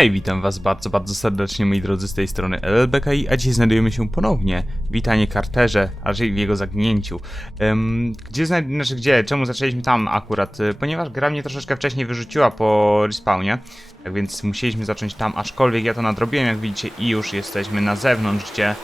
Hej, witam was bardzo, bardzo serdecznie moi drodzy z tej strony LLBKI, a dzisiaj znajdujemy się ponownie Witanie Carterze, a raczej w jego zaginięciu. Em, gdzie znajdujemy, znaczy gdzie, czemu zaczęliśmy tam akurat? Y, Ponieważ gra mnie troszeczkę wcześniej wyrzuciła po respawnie, tak więc musieliśmy zacząć tam, aczkolwiek ja to nadrobiłem jak widzicie i już jesteśmy na zewnątrz, gdzie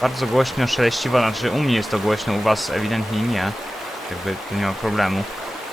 bardzo głośno szeleściwo, znaczy u mnie jest to głośno, u was ewidentnie nie, jakby tu nie ma problemu.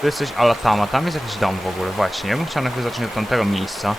Tu jest coś ala tam, a tam jest jakiś dom w ogóle, właśnie. Ja bym chciał najpierw zacząć od tamtego miejsca.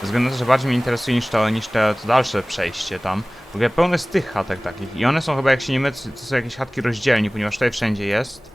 Ze względu na to, że bardziej mnie interesuje niż to, niż to, to dalsze przejście tam. W ogóle pełno jest tych chatek takich. I one są chyba, jak się nie mylę, to są jakieś chatki rozdzielni, ponieważ tutaj wszędzie jest.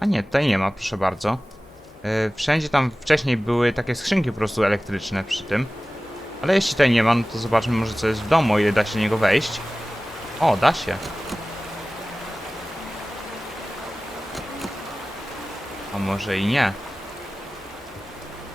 A nie, tutaj nie ma, proszę bardzo. Yy, wszędzie tam wcześniej były takie skrzynki po prostu elektryczne przy tym. Ale jeśli tutaj nie ma, no to zobaczmy może co jest w domu, ile da się do niego wejść. O, da się. A może i nie.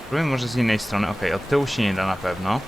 Spróbujmy może z innej strony. Okej, od tyłu się nie da na pewno.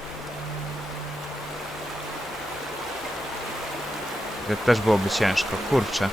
To też byłoby ciężko, kurczę.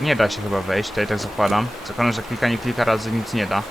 Nie da się chyba wejść, tutaj tak zakładam. Zakładam, że klikanie kilka razy nic nie da.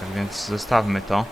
Tak więc zostawmy to.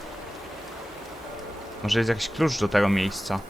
Może jest jakiś klucz do tego miejsca.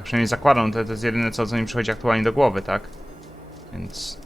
Tak przynajmniej zakładam, to, to jest jedyne co, co mi przychodzi aktualnie do głowy, tak? Więc...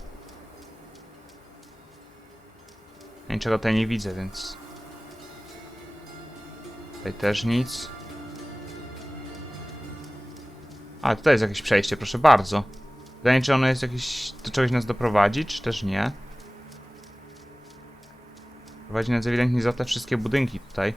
Ja Niczego tutaj nie widzę, więc... Tutaj też nic. A, tutaj jest jakieś przejście, proszę bardzo. Pytanie, czy ono jest jakieś... do czegoś nas doprowadzi, czy też nie? Prowadzi nas ewidentnie za te wszystkie budynki tutaj.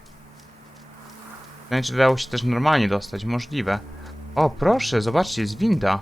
Pytanie, czy dało się też normalnie dostać? Możliwe. O, proszę, zobaczcie, jest winda.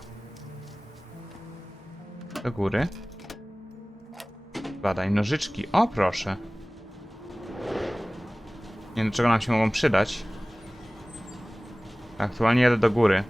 Do góry. Badaj nożyczki. O, proszę. Nie wiem, do czego nam się mogą przydać. Aktualnie jadę do góry.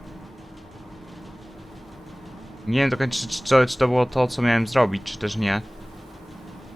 Nie wiem do końca, czy, czy, czy to było to, co miałem zrobić, czy też nie.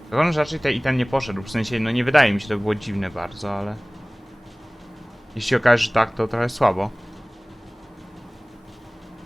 Zakładam, że raczej ten i ten nie poszedł. W sensie, no nie wydaje mi się, to było dziwne bardzo, ale... Jeśli okaże, że tak, to trochę słabo.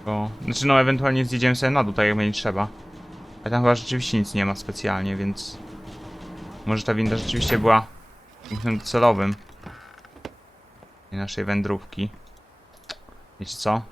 Bo, znaczy no ewentualnie zjedziemy sobie na dół, tak jak będzie trzeba. Ale tam chyba rzeczywiście nic nie ma specjalnie, więc... Może ta winda rzeczywiście była punktem docelowym. tej naszej wędrówki. Wiecie co?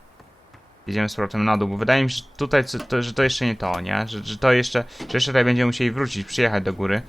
Jedziemy z powrotem na dół, bo wydaje mi się, że tutaj, to, że to jeszcze nie to, nie? Że, że to jeszcze, że jeszcze tutaj będziemy musieli wrócić, przyjechać do góry.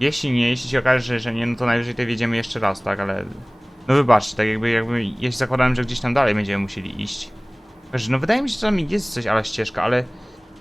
Jeśli nie, jeśli się okaże, że, że nie, no to najwyżej tutaj wjedziemy jeszcze raz, tak? Ale... No wybaczcie, tak jakby, jakby, jeśli zakładałem, że gdzieś tam dalej będziemy musieli iść. No wydaje mi się, że tam jest coś ala ścieżka, ale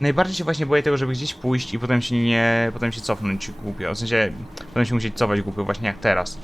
najbardziej się właśnie boję tego, żeby gdzieś pójść i potem się nie, potem się cofnąć głupio. W sensie, potem się musieć cofać głupio, właśnie jak teraz.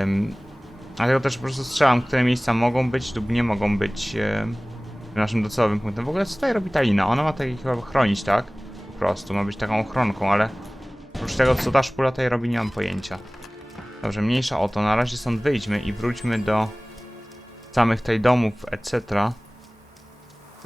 Um, dlatego też po prostu strzelam, które miejsca mogą być lub nie mogą być em, naszym docelowym punktem. W ogóle co tutaj robi ta lina? Ona ma tutaj chyba chronić, tak? Po prostu, ma być taką ochronką, ale oprócz tego, co ta szpula tutaj robi, nie mam pojęcia. Dobrze, mniejsza o to. Na razie stąd wyjdźmy i wróćmy do samych tej domów, etc.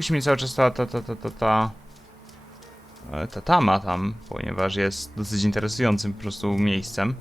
Musi mi cały czas ta, ta, ta, ta, ta, ta, ta tama tam, ponieważ jest dosyć interesującym po prostu miejscem.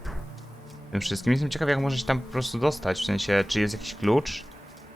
Tym wszystkim. Jestem ciekaw, jak można się tam po prostu dostać, w sensie, czy jest jakiś klucz, czy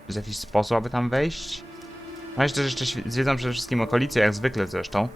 jest jakiś sposób, aby tam wejść. No jeszcze, jeszcze świ- zwiedzam przede wszystkim okolice, jak zwykle zresztą.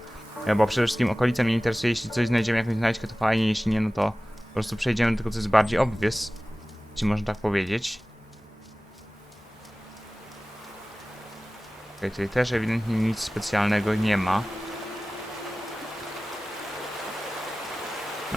Bo przede wszystkim okolice mnie interesuje, jeśli coś znajdziemy, jakąś znajdźkę, to fajnie, jeśli nie, no to po prostu przejdziemy tego, co jest bardziej obvious, jeśli można tak powiedzieć. Okej, tutaj też ewidentnie nic specjalnego nie ma.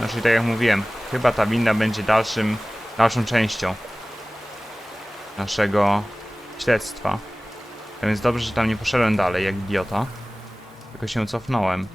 Czyli tak jak mówiłem, chyba ta winda będzie dalszym, dalszą częścią naszego śledztwa. A więc dobrze, że tam nie poszedłem dalej, jak idiota. Tylko się cofnąłem.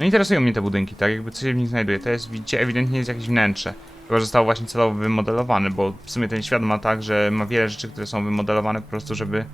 No interesują mnie te budynki, tak? Jakby co się w nich znajduje. To jest, widzicie, ewidentnie jest jakieś wnętrze. Chyba, że zostało właśnie celowo wymodelowane, bo w sumie ten świat ma tak, że ma wiele rzeczy, które są wymodelowane po prostu, żeby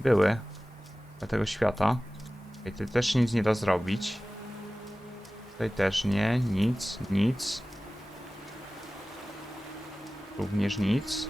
były dla tego świata. Tutaj też nic nie da zrobić. Tutaj też nie, nic, nic. Również nic.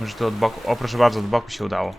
Może tu od boku, o proszę bardzo, od boku się udało.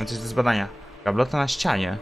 No coś do zbadania. Gablota na ścianie.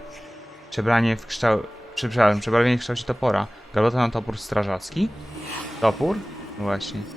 Przebranie w kształcie... Przepraszam, przebranie w kształcie topora. Gablota na topór strażacki? Topór? No właśnie.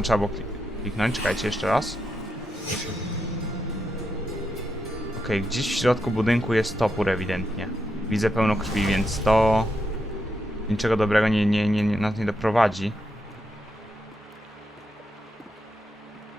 Trzeba było klik- kliknąć, czekajcie jeszcze raz. Okej, gdzieś w środku budynku jest topór ewidentnie. Widzę pełno krwi, więc to niczego dobrego nie, nie, nie, nie, nas nie doprowadzi.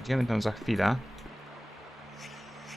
Idziemy tam za chwilę.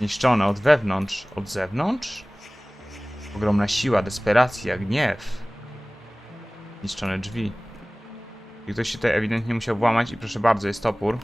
Niszczone od wewnątrz. Od zewnątrz? Ogromna siła, desperacja, gniew. Niszczone drzwi. I ktoś się tutaj ewidentnie musiał włamać i proszę bardzo, jest topór.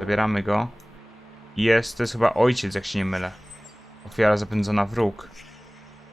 Zabieramy go. Jest, to jest chyba ojciec, jak się nie mylę. Ofiara zapędzona w róg.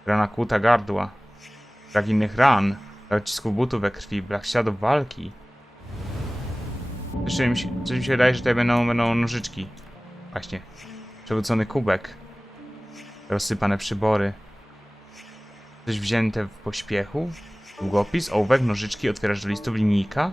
Rana kłuta gardła. Brak innych ran. Brak cisków butów we krwi. Brak śladów walki. Jeszcze mi się, coś mi się wydaje, że tutaj będą, będą nożyczki. Właśnie. Przewrócony kubek. Rozsypane przybory. Coś wzięte w pośpiechu. Długopis, ołówek, nożyczki, otwierasz do listów, linijka.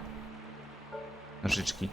Nożyczki.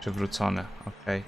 Przewrócone, okej.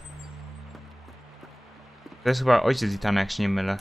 To jest chyba ojciec Itana, jak się nie mylę.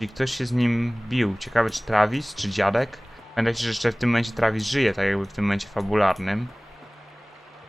I ktoś się z nim bił. Ciekawe, czy Travis, czy dziadek? Pamiętajcie, że jeszcze w tym momencie Travis żyje, tak jakby w tym momencie fabularnym.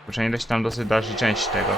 Przynajmniej da się tam dosyć dalszej części tego.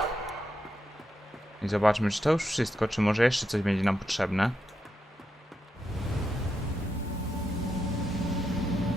I zobaczmy, czy to już wszystko, czy może jeszcze coś będzie nam potrzebne.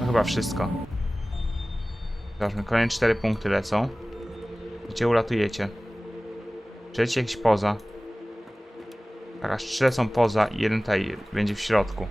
Chyba wszystko. Zobaczmy, kolejne cztery punkty lecą. Gdzie ulatujecie? Czy leci jakieś poza? Tak, aż trzy lecą poza i jeden tutaj będzie w środku.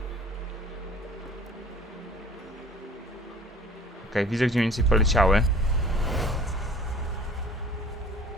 Okej, widzę gdzie mniej więcej poleciały.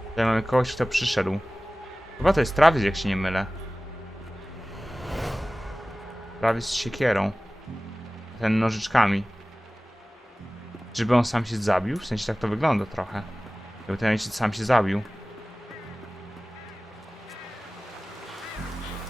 Tutaj mamy kogoś, kto przyszedł. Chyba to jest Travis, jak się nie mylę. Travis z siekierą. Ten nożyczkami. Żeby on sam się zabił? W sensie tak to wygląda trochę. Jakby ten ojciec sam się zabił.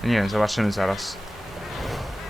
No Nie wiem, zobaczymy zaraz.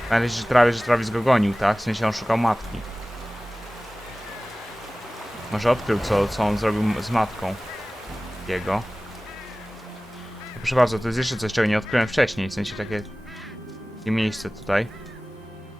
Pamiętajcie, że Travis, że Travis go gonił, tak? W sensie on szukał matki. Może odkrył, co, co on zrobił z matką jego. Proszę bardzo, to jest jeszcze coś, czego nie odkryłem wcześniej, w sensie takie, takie miejsce tutaj.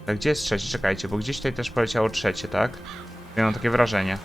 Tak, gdzie jest trzecie? Czekajcie, bo gdzieś tutaj też poleciało trzecie, tak? Ja mam takie wrażenie.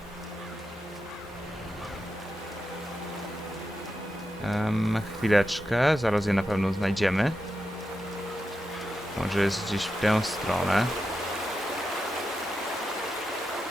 Em, chwileczkę, zaraz je na pewno znajdziemy. Może jest gdzieś w tę stronę.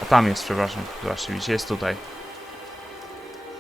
A tam jest, przepraszam. Widzicie, jest tutaj.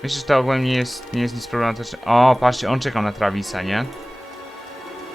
Myślę, że to ogólnie nie jest, nie jest nic problematyczne. O, patrzcie, on czekał na Travisa, nie?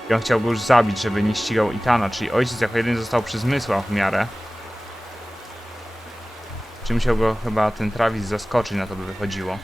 I on chciał go już zabić, żeby nie ścigał Itana, czyli ojciec jako jeden został przy zmysłach w miarę. Czy musiał go chyba ten Travis zaskoczyć, na to by wychodziło.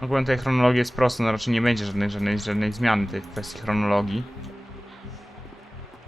Ogólnie tutaj chronologia jest prosta, no raczej nie będzie żadnej, żadnej, żadnej zmiany tej kwestii chronologii.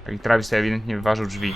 Tak i Travis ewidentnie wyważył drzwi.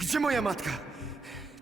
Gdzie moja matka?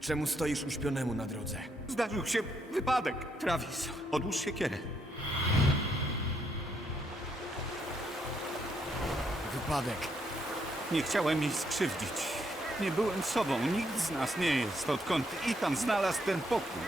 Czemu stoisz uśpionemu na drodze? Zdarzył się wypadek. Travis, odłóż siekierę. Wypadek. Nie chciałem jej skrzywdzić. Nie byłem sobą. Nikt z nas nie jest, odkąd Ethan znalazł ten pokój.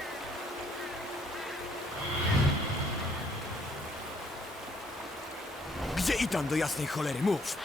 Gdzie Itan do jasnej cholery? Mów!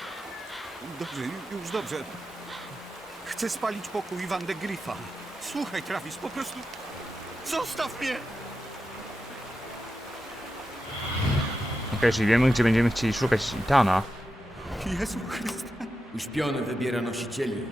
Dobrze, ju- już dobrze. Chcę spalić pokój Van de Griffa. Słuchaj, Travis, po prostu... Zostaw mnie! Okej, czyli wiemy, gdzie będziemy chcieli szukać Itana. Jezu Chryste. Uśpiony wybiera nosicieli.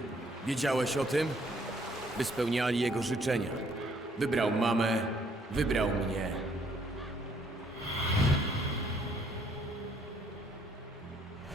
Wiedziałeś o tym? By spełniali jego życzenia. Wybrał mamę, wybrał mnie.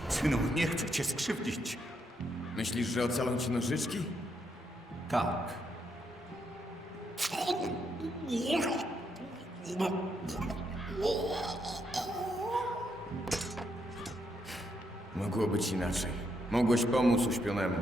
Synu, nie chcę cię skrzywdzić. Myślisz, że ocalą ci nożyczki? Tak. Mogło być inaczej. Mogłeś pomóc uśpionemu.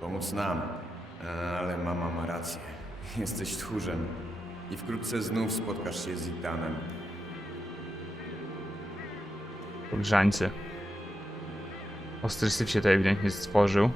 Pomóc nam. Ale mama ma rację. Jesteś tchórzem. I wkrótce znów spotkasz się z Itanem. Grzańcy. Ostry syf się tutaj ewidentnie stworzył.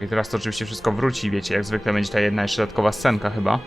I teraz to oczywiście wszystko wróci, wiecie, jak zwykle będzie ta jedna jeszcze dodatkowa scenka chyba.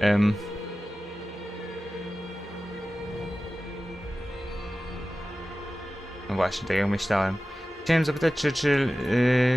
Em. Właśnie, tak jak myślałem. Chciałem zapytać, czy, czy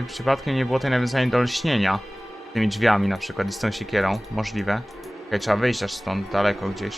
yy, przypadkiem nie było tutaj nawiązanie do lśnienia tymi drzwiami na przykład i z tą siekierą. Możliwe. Okej, trzeba wyjść aż stąd, daleko gdzieś.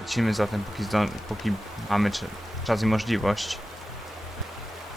Lecimy zatem, póki, póki mamy czas i możliwość.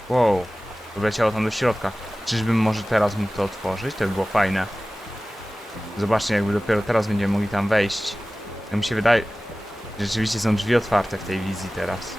Wow, wleciało tam do środka. Czyżbym może teraz mógł to otworzyć? To by było fajne. Zobaczcie, jakby dopiero teraz będziemy mogli tam wejść. Ja mi się wydaje, rzeczywiście są drzwi otwarte w tej wizji teraz.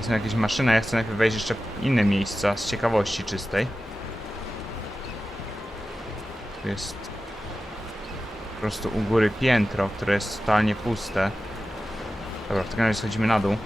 Są jakieś maszyny, ja chcę najpierw wejść jeszcze w inne miejsca z ciekawości czystej. Tu jest po prostu u góry piętro, które jest totalnie puste. Dobra, w takim razie schodzimy na dół.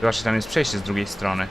Zobaczcie, tam jest przejście z drugiej strony.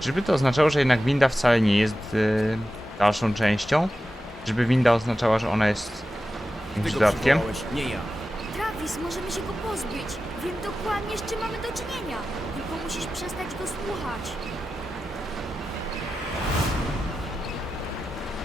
Czyżby to oznaczało, że jednak winda wcale nie jest yy, dalszą częścią? Czyżby winda oznaczała, że ona jest jakimś dodatkiem? nie ja. Travis, możemy się go pozbyć. Wiem dokładnie, z czym mamy do czynienia. Tylko musisz przestać go słuchać.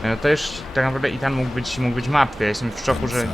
No to już tak naprawdę Itan mógł być, mógł być martwy. Ja jestem w szoku, że... Cały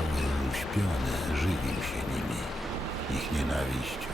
uśpiony żywił się nimi, ich nienawiścią,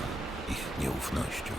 ich nieufnością.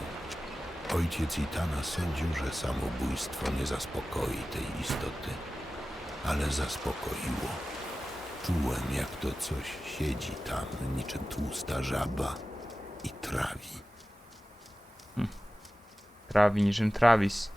Ojciec Itana sądził, że samobójstwo nie zaspokoi tej istoty, ale zaspokoiło. Czułem, jak to coś siedzi tam, niczym tłusta żaba i trawi. Trawi, niczym Travis.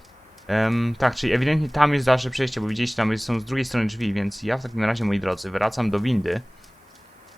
Tak, czyli ewidentnie tam jest dalsze przejście, bo widzieliście, tam są z drugiej strony drzwi, więc ja w takim razie, moi drodzy, wracam do windy.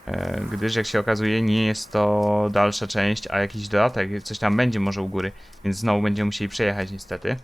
E, gdyż, jak się okazuje, nie jest to dalsza część, a jakiś dodatek, coś tam będzie może u góry, więc znowu będziemy musieli przejechać niestety.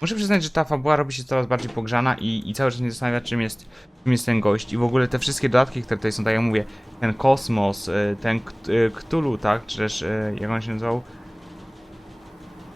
Muszę przyznać, że ta fabuła robi się coraz bardziej pogrzana i, i cały czas mnie zastanawia, czym jest, czym jest ten gość. I w ogóle te wszystkie dodatki, które tutaj są, tak jak mówię, ten kosmos, e, ten Kt- e, tak, czy też, e, jak on się nazywał?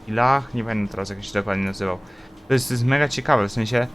Ilach, nie pamiętam teraz jak się dokładnie nazywał. To jest, to jest mega ciekawe, w sensie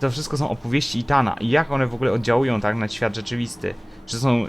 to wszystko są opowieści Itana i jak one w ogóle oddziałują tak na świat rzeczywisty. Czy są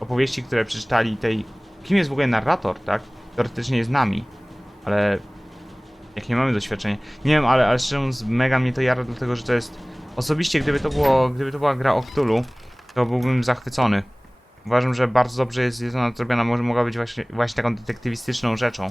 opowieści, które przeczytali tej... Kim jest w ogóle narrator, tak? Teoretycznie jest nami, ale jak nie mamy doświadczenia. Nie wiem, ale, ale szczerze mówiąc mega mnie to jara, dlatego że to jest... Osobiście gdyby to było, gdyby to była gra o Cthulhu, to byłbym zachwycony. Uważam, że bardzo dobrze jest, jest ona zrobiona, może mogła być właśnie, właśnie taką detektywistyczną rzeczą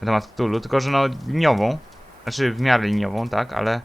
na temat Cthulhu, tylko że no liniową, znaczy w miarę liniową, tak, ale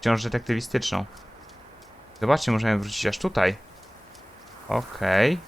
wciąż detektywistyczną. Zobaczcie, możemy wrócić aż tutaj. Okej.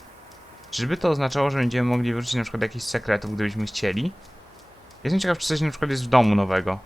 Czyżby to oznaczało, że będziemy mogli wrócić na przykład do jakichś sekretów, gdybyśmy chcieli? Jestem ciekaw, czy coś na przykład jest w domu nowego.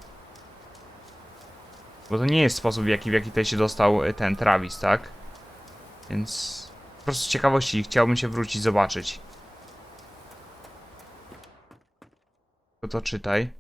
Bo to nie jest sposób, w jaki, w jaki tutaj się dostał e, ten Travis, tak? Więc po prostu z ciekawości chciałbym się wrócić, zobaczyć. To to czytaj.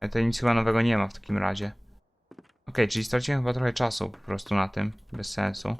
Ale to nic chyba nowego nie ma w takim razie. Okej, czyli straciłem chyba trochę czasu po prostu na tym. Bez sensu.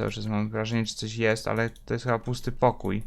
Cały czas mam wrażenie, że coś jest, ale to jest chyba pusty pokój.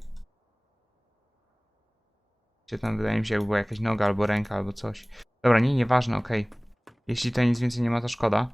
Gdzie tam wydaje mi się, jakby była jakaś noga albo ręka albo coś. Dobra, nie, nieważne, okej. Jeśli tutaj nic więcej nie ma, to szkoda.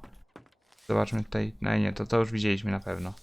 Zobaczmy tutaj. No nie, to, to już widzieliśmy na pewno.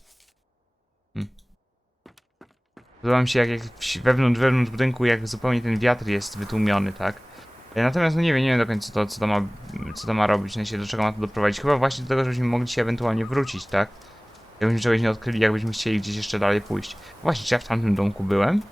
Podoba mi się jak, jak wewnątrz, wewnątrz budynku, jak zupełnie ten wiatr jest wytłumiony, tak? E, Natomiast no nie wiem, nie wiem do końca co to, co to ma, co to ma robić, w sensie do czego ma to doprowadzić. Chyba właśnie do tego, żebyśmy mogli się ewentualnie wrócić, tak? Jakbyśmy czegoś nie odkryli, jakbyśmy chcieli gdzieś jeszcze dalej pójść. Właśnie, czy ja w tamtym domku byłem?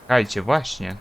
Czekajcie, właśnie.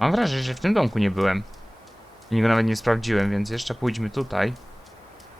Mam wrażenie, że w tym domku nie byłem. I go nawet nie sprawdziłem, więc jeszcze pójdźmy tutaj.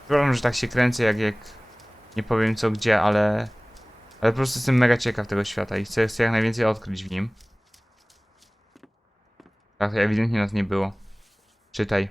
Przepraszam, że tak się kręcę, jak, jak nie powiem co gdzie, ale... Ale po prostu jestem mega ciekaw tego świata i chcę, chcę jak najwięcej odkryć w nim. Tak, ewidentnie nas nie było. Czytaj.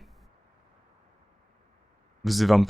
Wzywam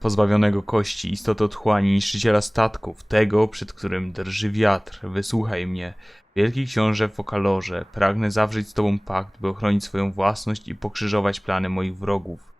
pozbawionego kości, istotę otchłani, niszczyciela statków, tego, przed którym drży wiatr. Wysłuchaj mnie. Wielki książę Fokalorze, pragnę zawrzeć z tobą pakt, by ochronić swoją własność i pokrzyżować plany moich wrogów.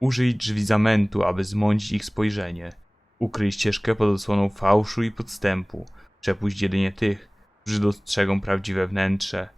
Użyj drzwi zamętu, aby zmącić ich spojrzenie. Ukryj ścieżkę pod osłoną fałszu i podstępu. Przepuść jedynie tych, którzy dostrzegą prawdziwe wnętrze.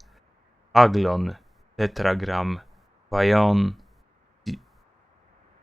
Aglon, Tetragram, Bayon,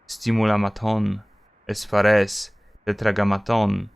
Stimulamaton, Esfares, Tetragamaton,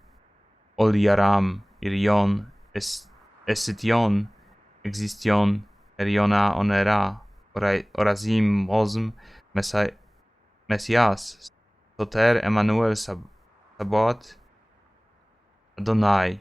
Oliaram, Irion, es, Esytion, Existion, Eriona Onera, Ora- Orazim, Mozm, Mesa, Messias, Soter, Emanuel Sab Adonai.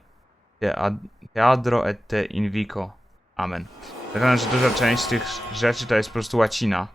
Te ad, teadro et te invico. Amen. Zakładam, że duża część tych rzeczy to jest po prostu łacina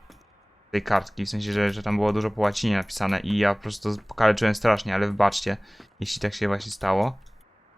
tej kartki, w sensie, że, że tam było dużo po łacinie napisane i ja po prostu pokaleczyłem strasznie, ale wybaczcie, jeśli tak się właśnie stało.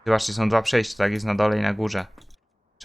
Zobaczcie, są dwa przejścia, tak? Jest na dole i na górze.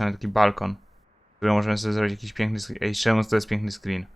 Mamy taki balkon, który możemy sobie zrobić jakiś piękny screen. Ej, czemu to jest piękny screen?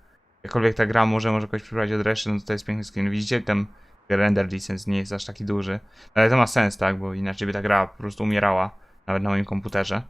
Jakkolwiek ta gra może, może kogoś przyprowadzić od reszty, no to jest piękny screen. Widzicie, ten render distance nie jest aż taki duży. Ale to ma sens, tak? Bo inaczej by ta gra po prostu umierała, nawet na moim komputerze.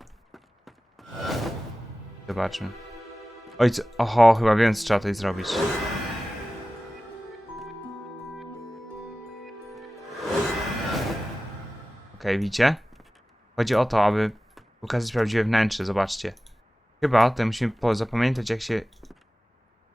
Zobaczmy. Oj, co? Oho, chyba wiem, co trzeba tutaj zrobić. Okej, widzicie? Chodzi o to, aby pokazać prawdziwe wnętrze, zobaczcie. Chyba to musimy zapamiętać jak się...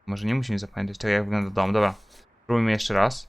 Może nie musimy zapamiętać tego jak wygląda dom, dobra. Spróbujmy jeszcze raz.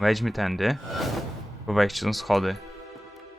Wejdźmy tędy. Po wejściu są schody.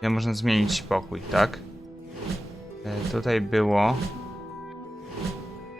Ja można zmienić pokój, tak? E, tutaj było...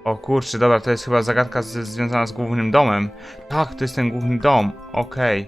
O kurczę, dobra, to jest chyba zagadka z, związana z głównym domem. Tak, to jest ten główny dom, okej.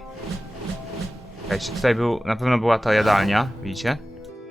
Okej, czy tutaj był, na pewno była ta jadalnia, widzicie?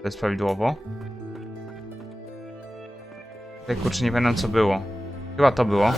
To jest prawidłowo. Tutaj kurczę nie pamiętam co było. Chyba to było.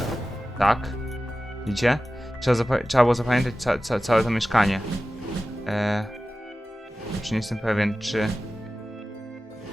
Tak. Widzicie? Trzeba, trzeba było zapamiętać ca ca całe to mieszkanie. Eee, czy nie jestem pewien, czy...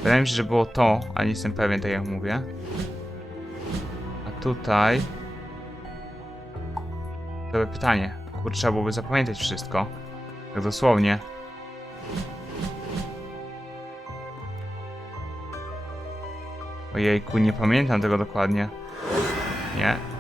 Wydaje mi się, że było to, ale nie jestem pewien, tak jak mówię. A tutaj... Dobre pytanie. Kurczę, trzeba byłoby zapamiętać wszystko. Tak dosłownie. Ojejku, nie pamiętam tego dokładnie. Nie.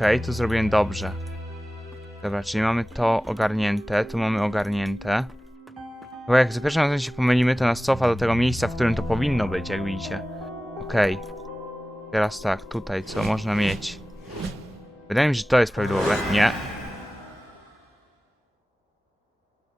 Okej, tu zrobiłem dobrze. Dobra, czyli mamy to ogarnięte, tu mamy ogarnięte. Bo jak za pierwszym razem się pomylimy, to nas cofa do tego miejsca, w którym to powinno być, jak widzicie. Okej. Teraz tak, tutaj co można mieć? Wydaje mi się, że to jest prawidłowe. Nie.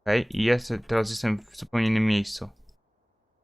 Okej, i jest, teraz jestem w zupełnie innym miejscu.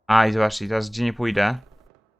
A, i zobaczcie, teraz gdzie nie pójdę,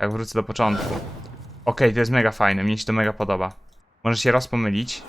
jak wrócę do początku. Okej, to jest mega fajne, mnie się to mega podoba. Może się raz pomylić.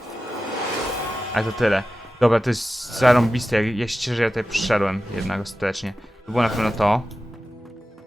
Ale to tyle. Dobra, to jest zarąbiste, ja, ja się cieszę, że ja tutaj przyszedłem jednak ostatecznie. To było na pewno to.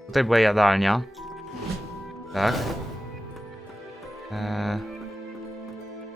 Tutaj była jadalnia. Tak. Eee,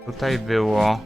tutaj było...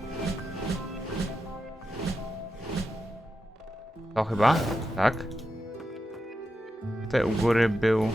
To chyba? Tak. Tutaj u góry był...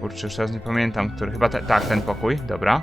Kurczę, już teraz nie pamiętam, który. Chyba te, tak, ten pokój, dobra.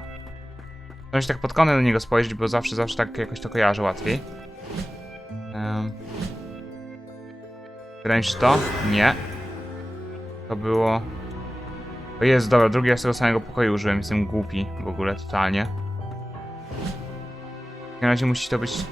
Muszę się tak pod kątem do niego spojrzeć, bo zawsze, zawsze tak jakoś to kojarzę łatwiej. Um. To? Nie. To było... O jest, dobra, drugi raz tego samego pokoju użyłem, jestem głupi w ogóle, totalnie. W takim razie musi to być...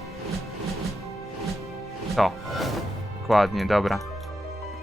To. Dokładnie, dobra.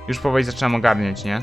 Już powoli zaczynam ogarniać, nie?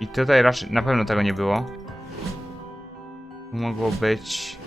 I tutaj raczej, na pewno tego nie było. Mogło być...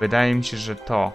Wydaje mi się, że to.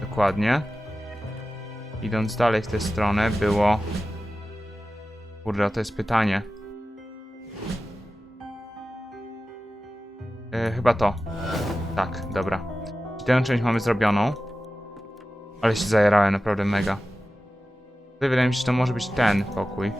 Dokładnie. Idąc dalej w tę stronę było... Kurde, to jest pytanie. E, chyba to. Tak, dobra. Tę część mamy zrobioną. Ale się zajerałem naprawdę mega. Tutaj wydaje mi się, że to może być ten pokój.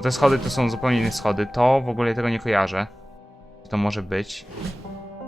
Bo te schody to są zupełnie inne schody. To w ogóle tego nie kojarzę. To może być?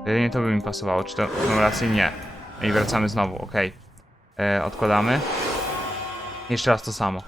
Jedynie to by mi pasowało. Czy to mam rację? Nie. No I wracamy znowu, okej. E, Odkładamy. Jeszcze raz to samo.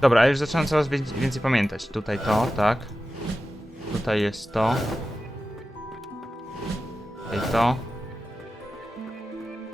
Dobra, ale już zaczynam coraz więcej, pamiętać. Tutaj to, tak. Tutaj jest to. Tutaj to.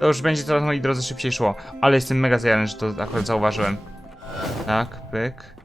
To już będzie coraz, moi drodzy, szybciej szło. Ale jestem mega zajęty, że to akurat zauważyłem. Tak, pyk.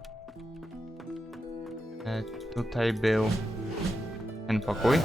E, tutaj był ten pokój.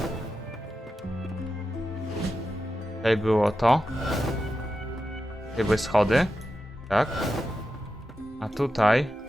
Tutaj było to. Tutaj były schody. Tak. A tutaj...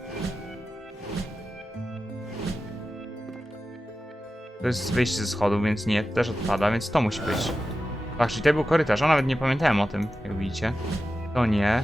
To jest wyjście ze schodów, więc nie, to też odpada, więc to musi być. Tak, czyli tutaj był korytarz, a nawet nie pamiętałem o tym, jak widzicie. To nie.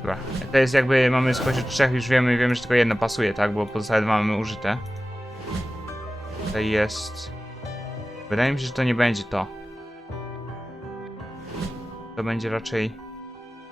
Dobra, to jest jakby, mamy spośród trzech, już wiemy, wiemy, że tylko jedno pasuje, tak? Bo pozostałe dwa mamy użyte. Tutaj jest... Wydaje mi się, że to nie będzie to. To będzie raczej...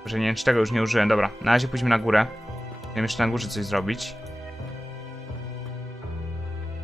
Że nie wiem, czy tego już nie użyłem. Dobra, na razie pójdźmy na górę. Wiem jeszcze na górze coś zrobić.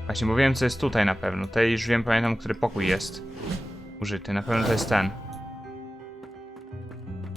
Właśnie, bo wiem, co jest tutaj na pewno. Tutaj już wiem, pamiętam, który pokój jest użyty. Na pewno to jest ten.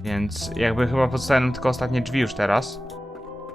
Więc jakby chyba pozostają nam tylko ostatnie drzwi już teraz.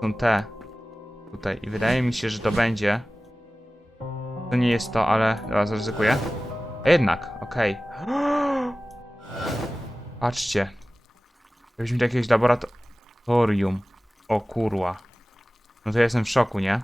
Są te. Tutaj. I wydaje mi się, że to będzie. To nie jest to, ale... Dobra, zaryzykuję. A jednak, okej. Patrzcie. Jakbyśmy do jakiegoś laboratorium. O kurwa. No to ja jestem w szoku, nie?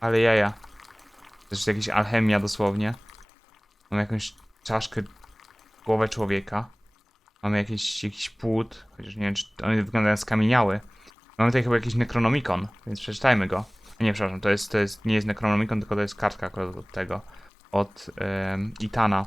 Ale jaja. To jest jakaś alchemia dosłownie. Mam jakąś czaszkę, głowę człowieka. Mamy jakiś, jakiś płód, chociaż nie wiem, czy one wyglądają skamieniały. Mamy tutaj chyba jakiś Necronomicon, więc przeczytajmy go. Nie, przepraszam, to jest, to jest, nie jest Necronomicon, tylko to jest kartka akurat od tego. Od em, Itana.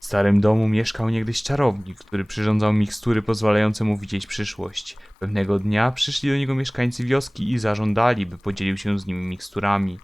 W starym domu mieszkał niegdyś czarownik, który przyrządzał mikstury pozwalające mu widzieć przyszłość. Pewnego dnia przyszli do niego mieszkańcy wioski i zażądali, by podzielił się z nimi miksturami.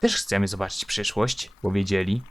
Też chcemy zobaczyć przyszłość, powiedzieli.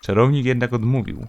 Czarownik jednak odmówił.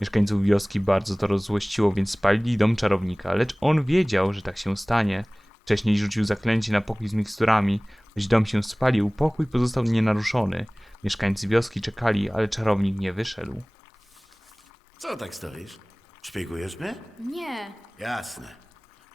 Mieszkańców wioski bardzo to rozzłościło, więc spalili dom czarownika, lecz on wiedział, że tak się stanie. Wcześniej rzucił zaklęcie na pokój z miksturami. Choć dom się spalił, pokój pozostał nienaruszony. Mieszkańcy wioski czekali, ale czarownik nie wyszedł. Co tak stoisz? Szpiegujesz mnie? Nie, Jasne.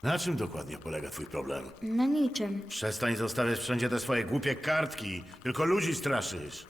Na czym dokładnie polega twój problem? na niczym. Przestań zostawiać wszędzie te swoje głupie kartki, tylko ludzi straszysz.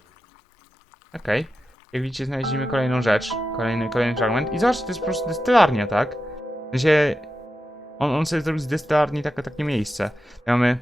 Okej. Jak widzicie, znaleźliśmy kolejną rzecz. Kolejny, kolejny fragment. I zobaczcie, to jest po prostu destylarnia, tak? W sensie... On, on sobie zrobił z destylarni takie, takie miejsce. Tutaj mamy...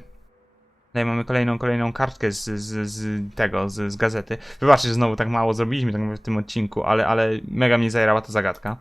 Tutaj mamy kolejną, kolejną kartkę z, z, z tego, z, z gazety. Wybaczcie, że znowu tak mało zrobiliśmy tak w tym odcinku, ale, ale mega mnie zajrała ta zagadka.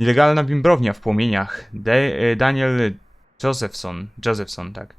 Nielegalna bimbrownia w płomieniach. De, Daniel Josephson. Josephson, tak.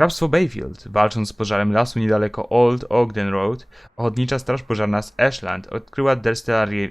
Hrabstwo Bayfield, walcząc z pożarem lasu niedaleko Old Ogden Road, ochotnicza straż pożarna z Ashland odkryła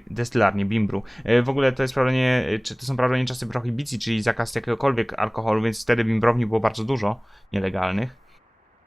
destylarnię, Bimbru. E, W ogóle to jest prawdopodobnie, e, czy to są prawdopodobnie czasy prohibicji, czyli zakaz jakiegokolwiek alkoholu, więc wtedy bimbrowni było bardzo dużo nielegalnych.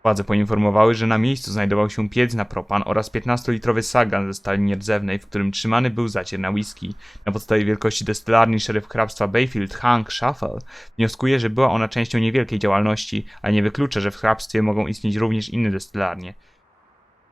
Władze poinformowały, że na miejscu znajdował się piec na propan oraz 15-litrowy sagan ze stali nierdzewnej, w którym trzymany był zacier na whisky. Na podstawie wielkości destylarni szeryf hrabstwa Bayfield, Hank Shuffle, wnioskuje, że była ona częścią niewielkiej działalności, a nie wyklucza, że w hrabstwie mogą istnieć również inne destylarnie.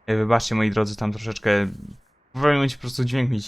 E, Wybaczcie moi drodzy, tam troszeczkę... W momencie po prostu dźwięk mi,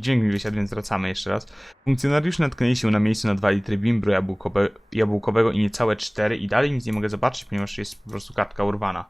dźwięk mi wysiadł, więc wracamy jeszcze raz. Funkcjonariusze natknęli się na miejscu na 2 litry bimbru jabłkowe, jabłkowego i niecałe 4 i dalej nic nie mogę zobaczyć, ponieważ jest po prostu kartka urwana.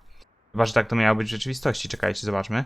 Chyba, że tak to miało być w rzeczywistości. Czekajcie, zobaczmy.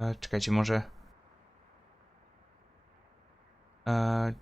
E, czekajcie, może... Have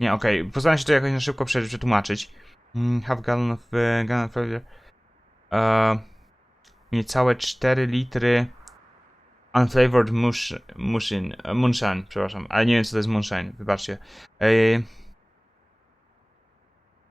Nie, okej. Postaram się to jakoś na szybko prze- przetłumaczyć. Mm, Half gallon of uh, gunpowder. E, niecałe 4 litry unflavored mush, mushin, e, moonshine, przepraszam, ale nie wiem co to jest moonshine, wybaczcie. E,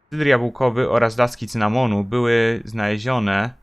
Cydr jabłkowy oraz daski cynamonu były znalezione.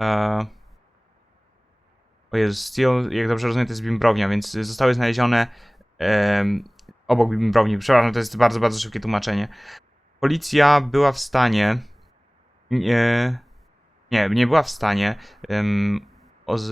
E, o Jezu, Steel, jak dobrze rozumiem, to jest bimbrownia, więc zostały znalezione em, obok bimbrowni. Przepraszam, to jest bardzo, bardzo szybkie tłumaczenie. Policja była w stanie. Nie, nie, nie była w stanie um, oz,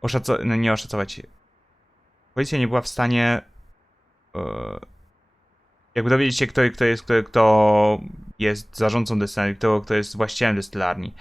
oszacować. No nie oszacować. Policja nie była w stanie. E, jakby dowiedzieć się, kto, kto, jest, kto, kto jest zarządcą destylarni, kto, kto jest właścicielem destylarni.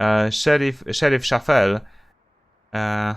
E, szeryf, szeryf Schaffel e,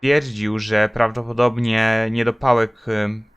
twierdził, że prawdopodobnie niedopałek,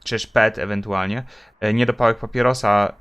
czy szpet ewentualnie, e, niedopałek papierosa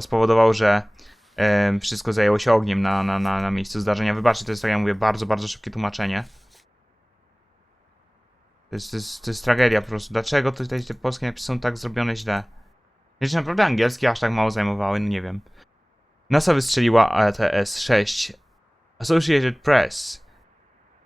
spowodował, że em, wszystko zajęło się ogniem na, na, na, na miejscu zdarzenia. Wybaczcie, to jest, tak jak mówię, bardzo, bardzo szybkie tłumaczenie. To jest, to jest, to jest tragedia po prostu. Dlaczego tutaj te polskie napisy są tak zrobione źle? Wiecie, naprawdę angielskie aż tak mało zajmowały, no nie wiem. NASA wystrzeliła ATS-6. Associated Press.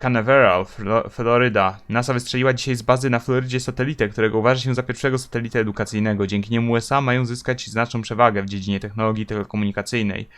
Canaveral, Flo- Floryda. NASA wystrzeliła dzisiaj z bazy na Florydzie satelitę, którego uważa się za pierwszego satelitę edukacyjnego. Dzięki niemu USA mają zyskać znaczną przewagę w dziedzinie technologii telekomunikacyjnej.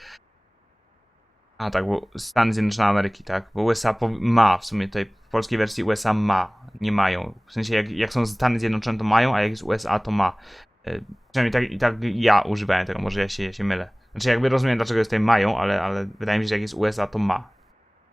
A tak, bo Stany Zjednoczone Ameryki, tak, bo USA ma, w sumie tutaj w polskiej wersji USA ma, nie mają. W sensie jak, jak są Stany Zjednoczone to mają, a jak jest USA to ma. E, Przynajmniej tak, tak ja używałem tego, może ja się, ja się mylę. Znaczy jakby rozumiem dlaczego jest tutaj mają, ale, ale wydaje mi się, że jak jest USA to ma.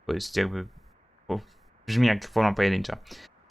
Bo jest jakby... Bo brzmi jak forma pojedyncza.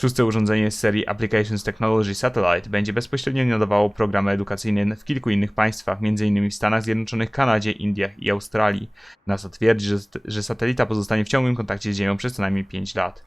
Szóste urządzenie z serii Applications Technology Satellite będzie bezpośrednio nadawało programy edukacyjne w kilku innych państwach, m.in. w Stanach Zjednoczonych, Kanadzie, Indiach i Australii. NASA twierdzi, że, że satelita pozostanie w ciągłym kontakcie z Ziemią przez co najmniej 5 lat.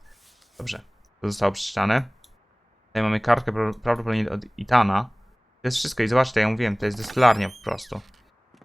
Dobrze, to zostało przeczytane. Tutaj mamy kartkę pra- prawdopodobnie od Itana. To jest wszystko i zobaczcie, ja mówiłem, to jest destylarnia po prostu.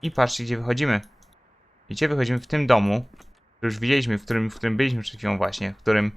I patrzcie, gdzie wychodzimy. Gdzie wychodzimy w tym domu, już widzieliśmy, w którym, w którym byliśmy przed chwilą właśnie, w którym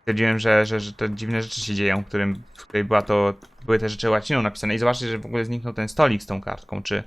stwierdziłem, że, że, że te dziwne rzeczy się dzieją, w którym, w której była to, były te rzeczy łaciną napisane i zobaczcie, że w ogóle zniknął ten stolik z tą kartką, czy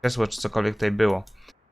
krzesło, czy cokolwiek tutaj było.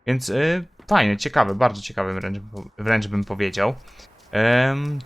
Więc y, fajne, ciekawe, bardzo ciekawe wręcz, wręcz bym powiedział.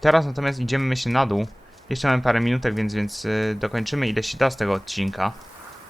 Teraz natomiast idziemy myślę na dół. Jeszcze mamy parę minutek, więc, więc y, dokończymy ile się da z tego odcinka.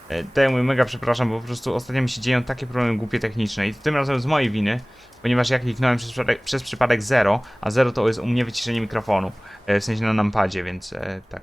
E, Tutaj mówię mega przepraszam, bo po prostu ostatnio mi się dzieją takie problemy głupie techniczne i tym razem z mojej winy, ponieważ ja kliknąłem przez przypadek, przez przypadek 0, a 0 to jest u mnie wyciszenie mikrofonu, e, w sensie na numpadzie, więc e, tak.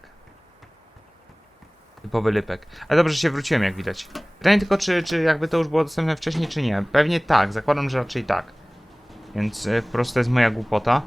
Typowy lypek. Ale dobrze, że się wróciłem jak widać. Pytanie tylko, czy, czy jakby to już było dostępne wcześniej, czy nie. Pewnie tak, zakładam, że raczej tak. Więc po prostu to jest moja głupota.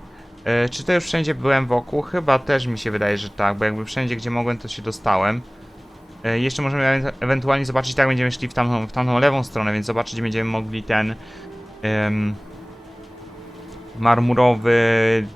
Czy to już wszędzie byłem wokół? Chyba też mi się wydaje, że tak, bo jakby wszędzie, gdzie mogłem, to się dostałem. E, Jeszcze możemy ewe- ewentualnie zobaczyć, tak będziemy szli w tamtą, w tamtą lewą stronę, więc zobaczyć będziemy mogli ten em, marmurowy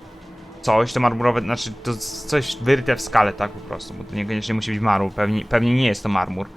coś, to marmurowe, znaczy to coś wyryte w skale, tak po prostu, bo to niekoniecznie musi być marmur, pewnie, pewnie nie jest to marmur.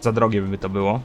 Za drogie by to było.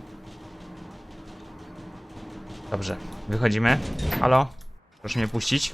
Dobrze, wychodzimy. Halo? Proszę mnie puścić.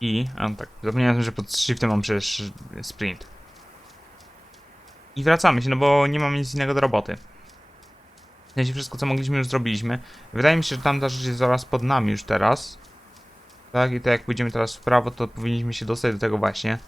I, a tak, zapomniałem, że pod shiftem mam przecież sprint. I wracamy się, no bo nie mamy nic innego do roboty. W sensie wszystko, co mogliśmy, już zrobiliśmy. Wydaje mi się, że tamta rzecz jest zaraz pod nami już teraz. Tak, i tak jak pójdziemy teraz w prawo, to powinniśmy się dostać do tego właśnie.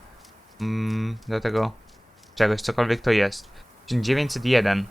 Mm, do tego czegoś, cokolwiek to jest. 901.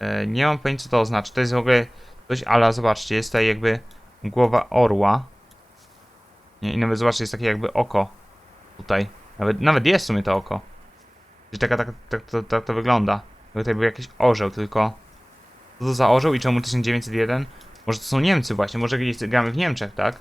E, nie mam pojęcia, co to oznacza. To jest w ogóle coś ala, zobaczcie, jest tutaj jakby głowa orła. Nie, I nawet zobaczcie, jest takie jakby oko. Tutaj. Nawet, nawet jest w sumie to oko. Że taka, tak, tak, to, tak to wygląda. Tutaj był jakiś orzeł, tylko... Co to za orzeł i czemu 1901? Może to są Niemcy właśnie, może gdzieś gramy w Niemczech, tak?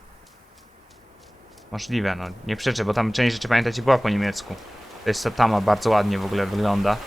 Możliwe, no nie przeczę, bo tam część rzeczy pamiętacie była po niemiecku. To jest Satama, bardzo ładnie w ogóle wygląda.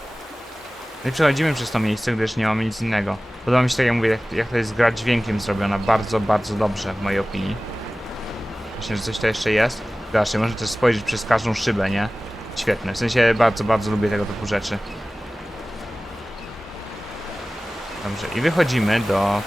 No i przechodzimy przez to miejsce, gdyż nie mamy nic innego. Podoba mi się, tak jak mówię, jak, jak to jest gra dźwiękiem zrobiona, bardzo, bardzo dobrze w mojej opinii. Myślę, że coś to jeszcze jest. Zobaczcie, można też spojrzeć przez każdą szybę, nie? Świetne, w sensie bardzo, bardzo lubię tego typu rzeczy. Dobrze, i wychodzimy do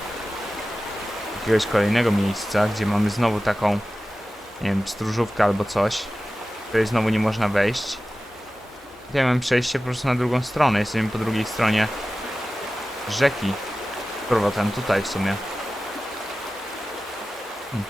jakiegoś kolejnego miejsca, gdzie mamy znowu taką, nie wiem, stróżówkę albo coś, której znowu nie można wejść. Tutaj mamy przejście po prostu na drugą stronę, jesteśmy po drugiej stronie rzeki. Powrotem tutaj w sumie. Hmm.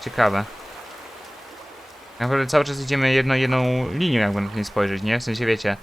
Ciekawe. Naprawdę cały czas idziemy jedno, jedną linią, jakby na to nie spojrzeć, nie? W sensie wiecie,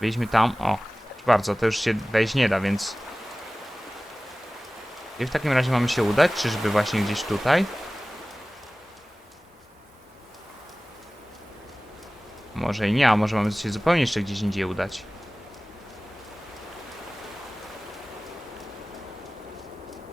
byliśmy tam, o, bardzo, to już się wejść nie da, więc... Gdzie w takim razie mamy się udać? Czyżby właśnie gdzieś tutaj? Może i nie, a może mamy się zupełnie jeszcze gdzieś indziej udać.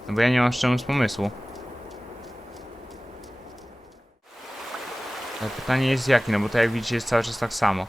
No bo ja nie mam szczerze pomysłu. Pytanie jest jaki, no bo to jak widzicie jest cały czas tak samo.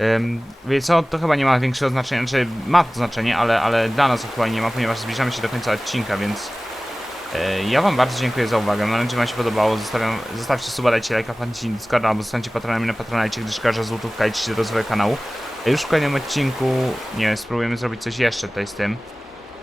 Um, wie co, to chyba nie ma większego znaczenia, znaczy ma to znaczenie, ale, ale dla nas chyba nie ma, ponieważ zbliżamy się do końca odcinka, więc e, ja wam bardzo dziękuję za uwagę, mam nadzieję, że wam się podobało, Zostawiam, zostawcie suba, dajcie lajka, wpadnijcie Discorda, albo zostańcie patronami na Patronite, gdyż każda złotówka idzie do rozwoju kanału. E, Już w kolejnym odcinku, nie wiem, spróbujemy zrobić coś jeszcze tutaj z tym,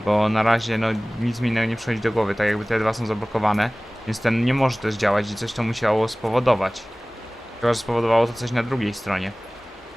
bo na razie no nic mi nie przychodzi do głowy, tak jakby te dwa są zablokowane, więc ten nie może też działać i coś to musiało spowodować. Chyba, że spowodowało to coś na drugiej stronie.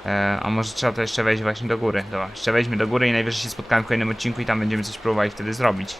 E, a może trzeba to jeszcze wejść właśnie do góry. Dobra, jeszcze wejdźmy do góry i najwyżej się spotkamy w kolejnym odcinku i tam będziemy coś próbowali wtedy zrobić.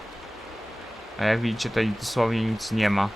A jak widzicie tutaj dosłownie nic nie ma.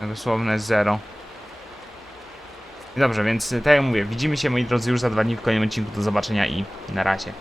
Dosłowne zero. Dobrze, więc tak jak mówię, widzimy się moi drodzy już za dwa dni w kolejnym odcinku. Do zobaczenia i na razie.